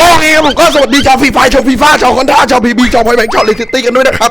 โอเคครับผมก็สวัสดีชาวฟรีไฟชาวฟีฟ่าชาวคอนท่าชาวบีบีชาวไวแบงชาวเลสตี้กันด้วยนะครับ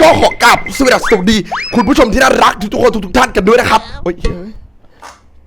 ก็ขอกราบสวัสดี คุณผู้ชมที่น่ารักทุกๆคนทุกๆท่านกันด้วยนะครับเฮ้ยเฮ้ย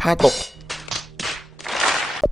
ผ้าตก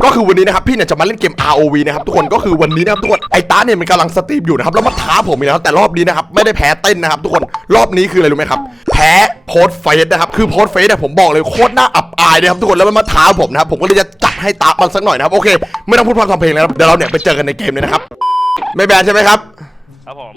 ก็คือวันนี้นะครับพี่เนี่ยจะมาเล่นเกม ROV นะครับทุกคนก็คือวันนี้นะครับทุกคนไอ้ตาเนี่ยมันกำลังสตรีมอยู่นะครับแล้วมาท้าผมอีกแล้วแต่รอบนี้นะครับไม่ได้แพ้เต้นนะครับทุกคนรอบนี้คืออะไรรู้ไหมครับแพ้โพสต์เฟสนะครับคือโพสต์เฟสเนี่ยผมบอกเลยโคตรน่าอับอายนะครับทุกคนแล้วมันมาท้าผมนะครับผมก็เลยจะจัดให้ตามันสักหน่อยนะครับโอเค ไม่ต้องพูดพร่ำทำเพลงแล้วนะครับเดี๋ยวเราเนี่ยไปเจอกันในเกมเลยนะครับไม่แบนใช่ไหมครับครับผม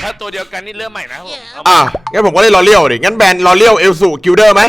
ถ้าตัวเดียวกันนี่เริ่มใหม่นะครับผมเอาอะงั้นผมก็เล่นลอเลียวดิงั้นแบนลอเลียวเอลสูกิลเดอร์ไหม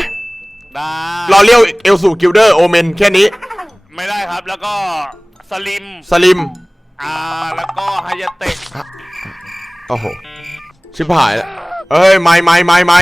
ได้ ลอเลียวเอลสูกิลเดอร์โอเมนแค่นี้ ไม่ได้ครับ แล้วก็สลิม สลิม อ่า แล้วก็ฮายาเตะโอ้โห ชิบหายแล้วเอ้ย ไม่ไม่ไม่ไม่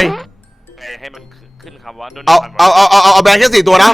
ให้มันขึ้นคำว่าโดนเอาผ่นเอาเอาเอาเอาเอาแบงค์แค่สี่ตัวนะ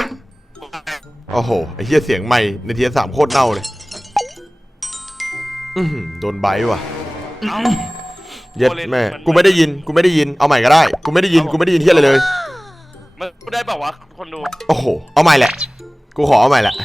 โอ้โห ไอ้เหี้ยเสียงไม่ในเทียสามโคตรเน่าเลย อือหือโดนไบท์ว่ะเอ้าเย็ดแม่ กูไม่ได้ยิน กูไม่ได้ยิน เอาใหม่ก็ได้ กูไม่ได้ยิน กูไม่ได้ยินเทียอะไรเลยมันสู้ได้เปล่าวะคนดู โอ้โห เอาใหม่แหละ กูขอเอาใหม่แหละ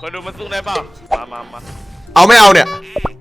คนดูมันสู้ได้เปล่ามามามาเอาไม่เอาเนี่ย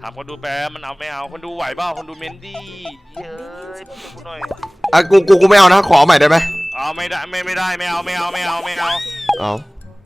ถามคนดูแป๊บมันเอาไม่เอา คนดูไหวเปล่าคนดูเมนดี้เย้ยช่วยกูหน่อยอะกูกูกูไม่เอานะ ขอเอาใหม่ได้ไหมเอาไม่ได้ไม่ไม่ได้ไม่เอาไม่เอาไม่เอาไม่เอา เอา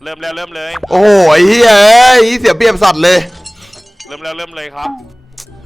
เริ่มแล้วเริ่มเลย โอ้โหไอ้เหี้ยเอ้ยเสียเปรียบสัตว์เลยเริ่มแล้วเริ่มเลยครับ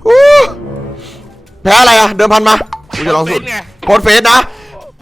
อู้แพ้อะไรอะเดิมพันมา กูจะลองสุดโพสต์เฟซไงโพสต์เฟสนะ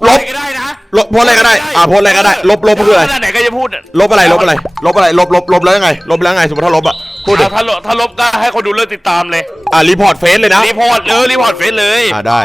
ลบ อะไรก็ได้นะลบโพสต์อะไรก็ได้อ่าโพสต์อะไรก็ได้ลบลบคืออะไรขนาดไหนก็จะพูดอะลบอะไรลบอะไร ลบอะไรลบลบลบแล้วยังไง ลบแล้วยังไงสมมติถ้าลบอะพูดดิอะถ้าลบถ้าลบก็ให้คนดูเลิกติดตามเลยอะรีพอร์ตเฟซเลยนะรีพอร์ตเออรีพอร์ตเฟซเลยอะได้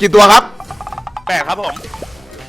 กี่ตัวครับ แปลกครับผม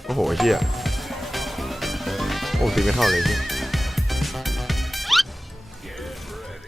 โอ้โหเฮียโอ้ตีไม่เข้าเลยเฮีย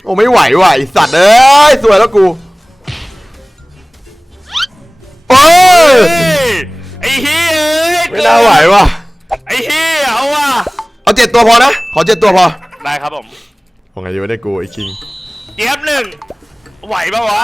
โอ้ไม่ไหวว่ะไอสัตว์เอ้ยสวยแล้วกูโอ้ยเฮ้ยไอ้เฮียเอ้ยไม่น่าไหวว่ะ ไอ้เฮียเอาว่ะเอาเจ็ดตัวพอนะ ขอเจ็ดตัวพอได้ครับผมว่าไงอยู่ไม่ได้กูไอ้คิง เจี๊ยบหนึ่งไหวปะวะ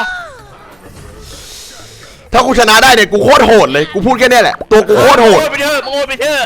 ถ้ากูชนะได้เนี่ยกูโคตรโหดเลย กูพูดแค่เนี้ยแหละ ตัวกูโคตรโหดโอ้ยไปเถอะมึงโอ้ยไปเถอะ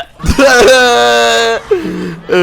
เอ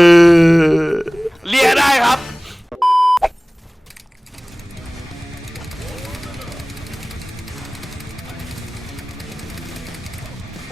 อ เลียได้ครับ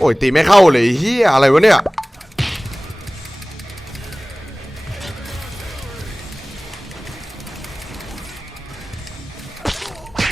อ้ยตีไม่เข้าเลยเฮียอะไรวะเนี่ย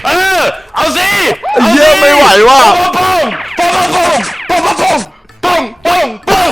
เออเอาสิไอ้เหี้ยไม่ไหวว่ะป้องป้องป้องป้องป้องป้องป้องป้อง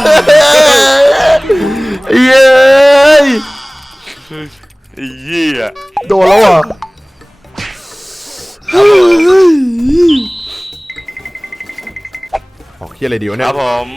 เย้ยไอ้เหี้ยโดนแล้วอะ ฮียอะไรดีวะคเนี่ยรับผม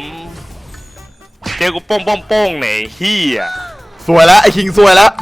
เจอกูโป้งโป้งโป้งไหนเฮียสวยแล้วไอ้คิงสวยแล้ว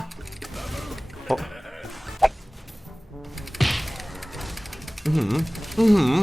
อื้อหืออื้อหือ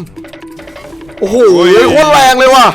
โอ้โหโคตรแรงเลยว่ะ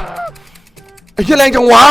ไอ้เฮียแรงจังวะ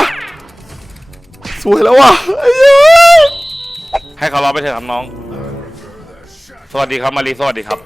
สวยแล้วว่ะไอ้เหี้ยให้เขารอไปเถอะครับน้อง สวัสดีครับมารีสวัสดีครับ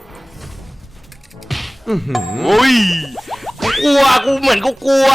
อื้อหืออุ้ย กูกลัวกูเหมือนกูกลัว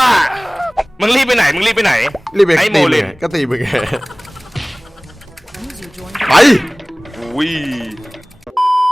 มึงรีบไปไหน มึงรีบไปไหน รีบไปไอ้โมตีมึเลงนไงก็ตีมึงไงไปอุ้ย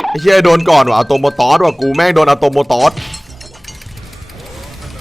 ไอ้เชี่ยโดนก่อนว่ะอะโตโมตอสว่ะกูแม่งโดนอะโตโมตอส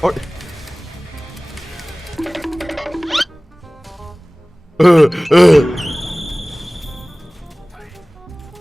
โอ๊ยเออเออ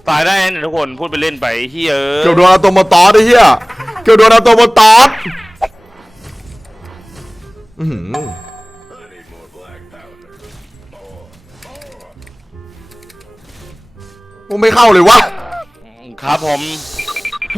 ตายได้นะทุกคนพูดไปเล่นไปเฮียเอเกือบอโดนอะโตโมตอสไอ้เหี้ยเกือบโดนอะโตโมตอส อือหือโอ้ไม่เข้าเลยวะ ครับผม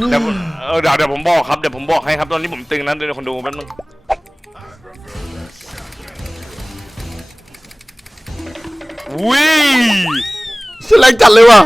เดี๋ยวผมเออเดี๋ยวเดี๋ยวผมบอกครับเดี๋ยวผมบอกให้ครับตอนนี้ผมตึงนั้นเดี๋ยวคนดูแป๊บนึงอุ้ยเชี่ยแรงจัดเลยว่ะ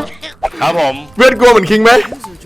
ครับผม เพื่อนกลัวเหมือนคิงไหม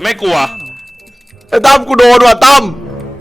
ไม่กลัวไอ้ตั้มกูโดนว่ะตั้ม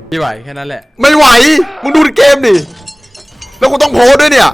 พี่ไหวแค่นั้นแหละไม่ไหว มึงดูเกมดิ แล้วกูต้องโพสต์ด้วยเนี่ย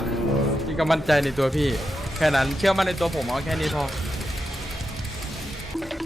พี่ก็มั่นใจในตัวพี่ แค่นั้นเชื่อมั่นในตัวผมเอาแค่นี้พอ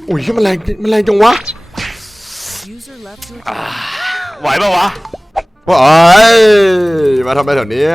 อุ้ยมันแรงมันแรงจังวะ User left your ไหวปะวะ ว้ายมาทำอะไรแถวเนี้ย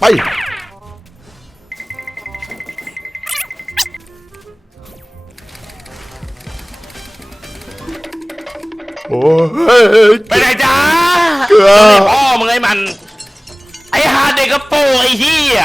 ไป โอ้ยไปไหนจ้าเกลือพ่อมึงไอ้มัน ไอ้ฮาเด็กกระโปรงไอ้เหี้ย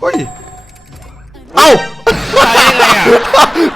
เฮ้ย เอ้าตายยังไงอะ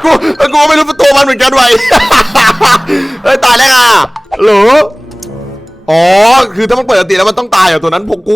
กูกูไม่รู้เป็นตัวมันเหมือนกันไว้ยเฮ้ยตายแล้วอะเหรอ อ๋อ คือถ้ามันเปิดอันติแล้วมันต้องตายเหรอตัวนั้นผมกู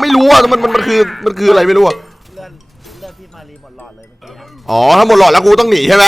ไม่รู้อะมันมันมันคือมันคืออะไรไม่รู้อะเลื่อนเลื่อนพี่มารีหมดหลอดเลยเมื่อกี้นะอ๋อถ้าหมดหลอดแล้วกูต้องหนีใช่ไหม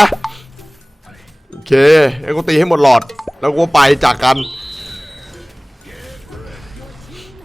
โอเคให้กูตีให้หมดหลอด แล้วกูไปจากกัน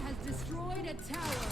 has destroyed a tower.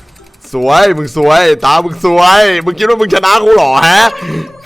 สวยมึงสวย ตามึงสวย มึงคิดว่ามึงชนะกูเหรอฮะ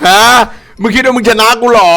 ฮะ มึงคิดว่ามึงชนะกูเหรอ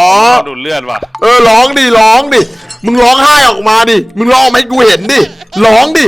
ดูดเลือดว่ะเออร้องดิร้องดิ มึงร้องไห้ออกมาดิ มึงร้องออกมาให้กูเห็นดิ ร้องดิ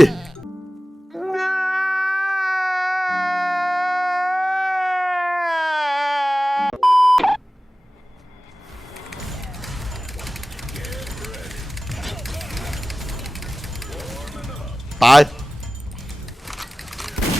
ตาย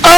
เอ้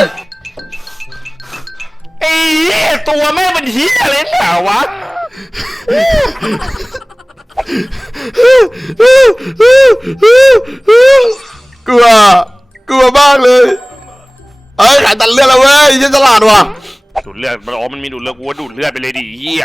ย ไอ้เหี้ย ตัวแม่งเป็นเหี้ยอะไรเนี่ยวะ กลัว กลัวมากเลยเอ้ยขายตัดเลือดแล้วเว้ยยันตลาดว่ะดูดเลือดมันอ๋อมันมีดูดเลือดกูว่าดูดเลือดไปเลยดิเหี้ย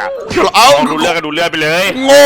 เอาลองดูดเลือดก็ดูดเลือดไปเลยโง่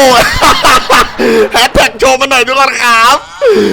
แฮชแท็กโชว์มาหน่อยทุกคนครับ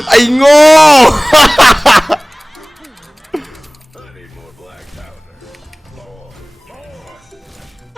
ไอ้โง่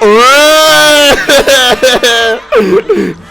เอ้ย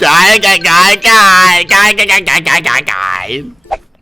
กายกายกายกายกายกายกายกายกายกายกาย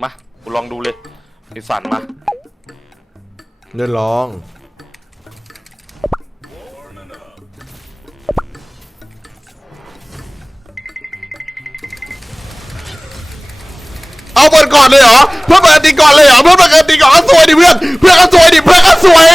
มากูลองดูเลยไอสันมาเดินลอง เอาเปิดก่อนเลยเหรอ เพื่อนเปิดตีก่อนเลยเหรอ เพื่อนเปิดตีก่อนก็สวยดิเพื่อน เพื่อนก็สวยดิเพื่อนก็สวย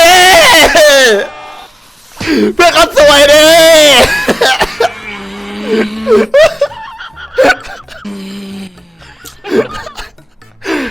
เพื่อนก็สวยดิ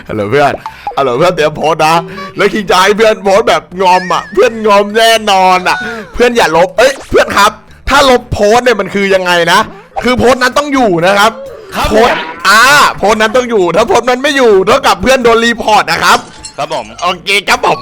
ฮัลโหลเพื่อนฮัลโหลเพื่อนเตรียมโพสต์นะ แล้วคิงจะให้เพื่อนโพสต์แบบงอมอะ เพื่อนงอมแน่นอนอะ เพื่อนอย่าลบ เอ้ย เพื่อนครับ ถ้าลบโพสต์เนี่ยมันคือยังไงนะ คือโพสต์นั้นต้องอยู่นะครับครับโพผสมต์อ่า โพสต์นั้นต้องอยู่ ถ้าโพสต์นั้นไม่อยู่เท่ากับเพื่อนโดนรีพอร์ตนะครับ ครับผม โอเคครับผม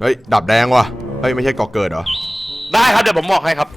เฮ้ยดับแดงว่ะเฮ้ยไม่ใช่ก่อเกิดเหรอได้ครับเดี๋ยวผมบอกให้ครับ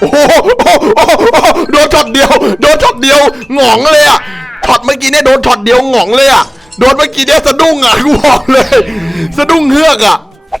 โอ้โหโอ้โหโอ้โหโดนช็อตเดียวโดนช็อตเดียวหงองเลยอะช็อตเมื่อกี้เนี่ยโดนช็อตเดียวหงองเลยอะโดนเมื่อกี้เนี่ยสะดุ้งอะกูบอกเลย สะดุ้งเฮือกอะ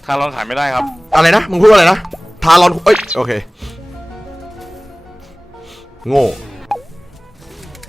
ทางลองขายไม่ได้ครับ อะไรนะมึงพูดว่าอะไรนะทารอนเอ้ยโอเคโง่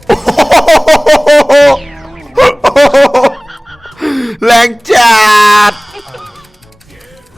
โอ้โหแรงจัด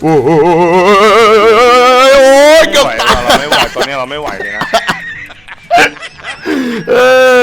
โอ้โหโอ้ยเกือบไม่ไหวตายเราไม่ไหวตอนนี้เราไม่ไหวเลยนะเอ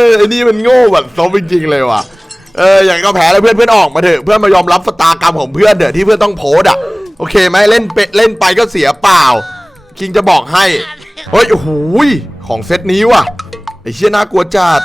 อไอ้นี่มันโง่แบบซบจริงๆเลยว่ะเอออย่างก็แพ้แล้วเพื่อนเพื่อนออกมาเถอะเพื่อนมายอมรับสตากรรมของเพื่อนเถอะที่เพื่อนต้องโพสต์อะโอเคไหมเล่นเปเล่นไปก็เสียเปล่า คิงจะบอกให้เฮ้ยโอ้โหยของเซตนี้ว่ะไอ้เชี่ยน่ากลัวจัด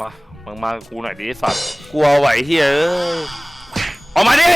มามึงมากับกูหน่อยดิไอ้สัตว์กลัวไหวเฮ้ยเอ้ยออกมาดิ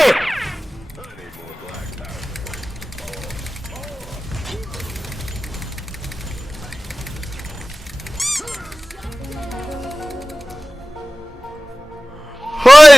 เฮ้ย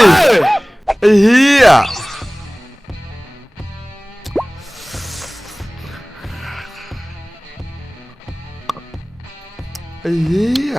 ไอ้เหี้ยไอ้เหี้ย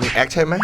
มีแอคใช่ไหม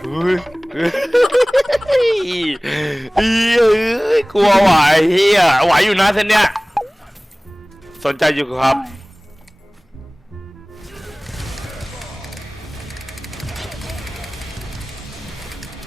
เฮ้ย เฮ้ยเฮ้ยเอ้ยกลัวไหวเฮียไหวอยู่นะเส้นเนี้ยสนใจอยู่ครับ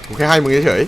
กูแค่ให้มึงเฉย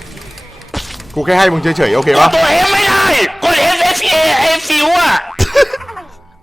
ๆกูแค่ให้มึงเฉยๆโอเคกปะดตัวเองไม่ได้กด S S A ไอ้ฟิวอะ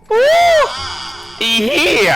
โอ้อีเหี้ย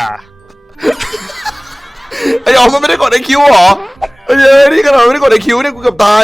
ไอ้ออมมันไม่ได้กดไอคิวหรอ เเฮ้ยนี่ขนาดไม่ได้กดไอคิวเนี่ยกูเกือบตาย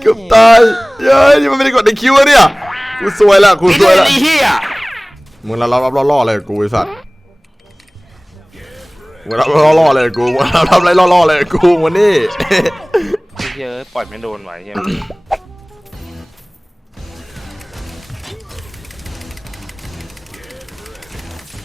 เกือบตายเย้ยนี่มันไม่ได้กดไอคิวอะเนี่ย กูซวยละ กูซวยละไอ้เหี้ยมึงรับรับล่อๆเลยกูไอ้สัตว์มึงรับล่อๆเลยกูมึงรับทำอะไรล่อๆเลยกูวันนี้ ไอ้เหี้ยปล่อยไม่โดนไหวเหี้ย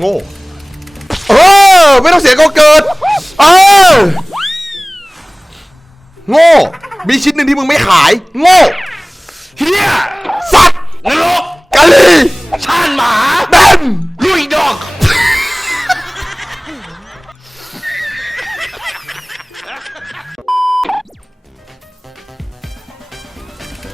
โง่เออ ไม่ต้องเสียก็เกิดเออโง่มีชิ้นหนึ่งที่มึงไม่ขาย โง่เหี้ยสัตว์นรกกะลีชาญหมาแบมลุยดอก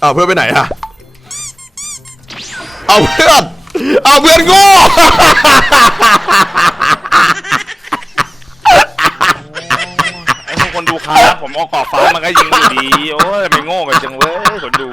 เอาเพื่อนไปไหนอะ เอาเพื่อน เอาเพื่อนโง่ไอ้พวกคนดูครับผมเอากรอบฟ้ามันก็ยิงอยู่ดีโอ้ยไม่โง่กันจังเว้ยคนดู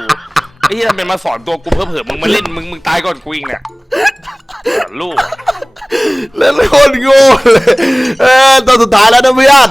ไอ้เหี้ยทำเป็นมาสอนตัวกูเพิ่มเผื่อมึงมาเล่นมึงมึงตายก่อนกูอีกเนี่ยลูกเล่นโคตรโง่เลยเออตอนสุดท้ายแล้วนะเพื่อน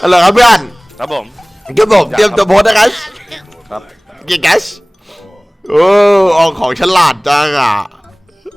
อะไรครับเพื่อนครับผมเก็บผมเตรียมจะโพสต์นะครับครับกี่แกช โอ้ออกของฉลาดจังอะ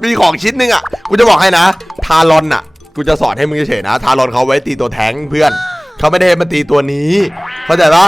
มีของชิ้นหนึ่งอะ กูจะบอกให้นะ ทารอนอะ กูจะสอนให้มึงเฉยๆนะ ทารอนเขาไว้ตีตัวแทงค์เพื่อน เขาไม่ได้ให้มันตีตัวนี้ เข้าใจปะ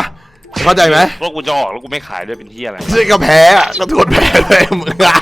เข้าใจไหมพวกกูจะออกแล้วกูไม่ขายด้วยเป็นที่อะไรซึ่งก็แพ้อะก็ทนแพ้เลยมึงอะ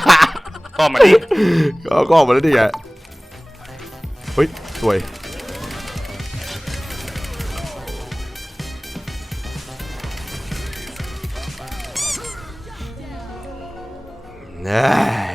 ก็มาดิก็ก็ออกมาแล้วดิไงเฮ้ยสวย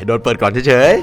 โดนเปิดก่อนเฉย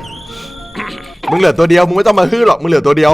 ๆมึงเหลือตัวเดียวมึงไม่ต้องมาฮื้อหรอกมึงเหลือตัวเดียว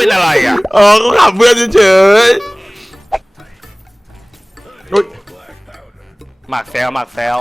เขาเป็นอะไรอะอ๋อก็ขับเพื่อนเฉยๆอุ๊ยหมากแซวหมากแซว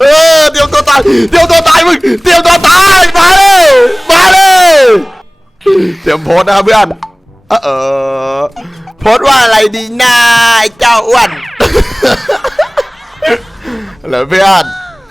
เออเตรียมตัวตายเตรียมตัวตายมึงเตรียมตัวตายมาเลยมาเลยเตรียมโพสต์นะครับเพื่อนเออเออโพสต์ว่าอะไรดีนะไอ้เจ้าอ้วน เหรอเพื่อน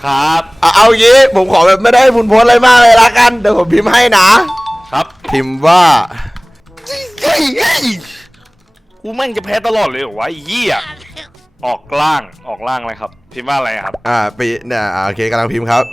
ครับอะเอางี้ผมขอแบบไม่ได้ให้คุณโพสต์อะไรมากเลยละกันเดี๋ยวผมพิมพ์ให้นะครับพิมพ์ว่าเฮ้ยเฮ้ยกูแม่งจะแพ้ตลอดเลยเหรอวะไอ้เหี้ยออกล่างออกล่างเลยครับ พิมพ์ว่าอะไรครับ อ่าปีเนี่ยอ่าโอเคกำลังพิมพ์ครับ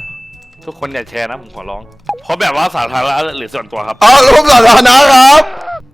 ทุกคนอย่าแชร์นะผมขอร้องเพราะแบบว่าสาธารณะหรือส่วนตัวครับอ๋อรูปสาธารณะครับ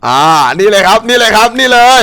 อ่านี่เลยครับนี่เลยครับนี่เลย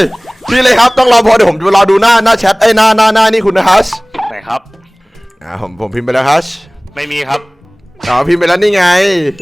นี่เลยครับต้องรอพอเดี๋ยวผมจะรอดูหน้าหน้าแชทไอ้ยหน้าหน้าหน้านี่คุณนะฮัชไหนครับ อ่าผมผมพิมพ์ไปแล้วฮัชไม่มีครับอ๋อพิมพ์ไปแล้วนี่ไง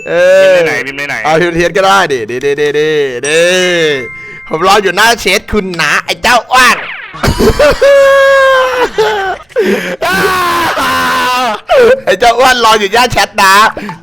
เออพิมพ์ในไหนพิมพ์ในไหน เอาพิมพ์เทียนก็ได้ดิดิดิดิดิดิผมรออยู่หน้าเชทคุณนะไอ้เจ้าอ้วนไอ้เจ้าอ้วนรออยู่หน้าแชทนะ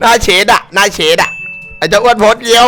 หน้าเชทอะหน้าเชทอะไอ้เจ้าอ้วนโพสต์เดียว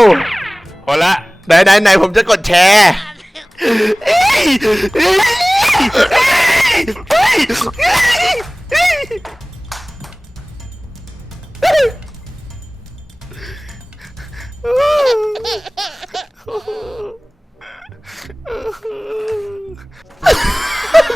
พอละ ไหนไหนไหนผมจะกดแชร์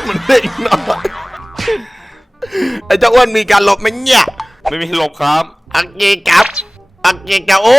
มันเด้งหน่อยไอ้เจ้าอ้วนมีการหลบไหมเนี่ยไม่มีลบครับอักเกกับอักเกกับโอ้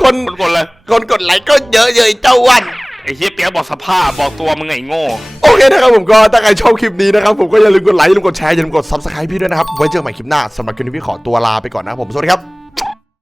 คนคนกดเลยคนกดไลค์ก็เยอะเลยเจ้าอ้วน ไอ้เหี้ยเปียกบอกสภาพบอกตัวมึงไงโง่ โอเคนะครับผมก็ถ้าใครชอบคลิปนี้นะครับผมก็อย่าลืมกดไลค์อย่าลืมกดแชร์อย่าลืมกดซับสไครป์พี่ด้วยนะครับไว้เจอกันใหม่คลิปหน้าสำหรับคลิปนี้พี่ขอตัวลาไปก่อนนะครับผมสวัสดีครับ